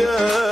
yeah.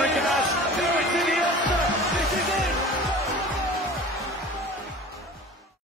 African